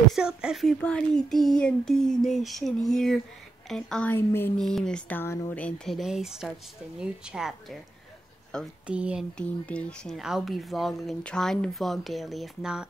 What is up, everybody? D&D Nation here, and I, my name is Donald, and today starts the new chapter of D&D Nation. I'll be vlogging, trying to vlog daily. If not,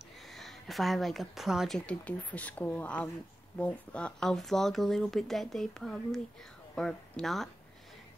if I have like a project to do for school, I'll won't. Uh, I'll vlog a little bit that day probably, or not,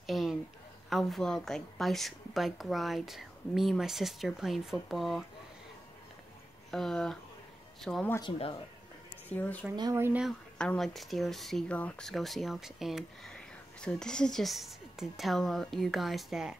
and I'll vlog like bike bike rides, me and my sister playing football. Uh. So I'm watching the Steelers right now. Right now, I don't like the Steelers. Seahawks, go Seahawks. And so this is just to tell you guys that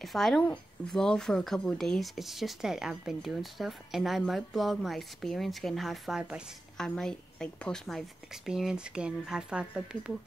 if I don't vlog for a couple of days, it's just that I've been doing stuff, and I might vlog my experience getting high five by. I might like post my experience getting high five by people.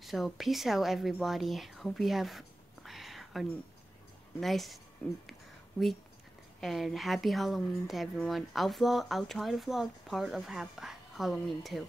So peace out, everybody. Hope you have a nice week and happy Halloween to everyone. I'll vlog. I'll try to vlog part of ha Halloween too.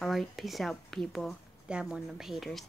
All right, peace out, people. That one of haters,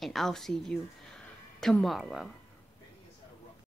and I'll see you tomorrow.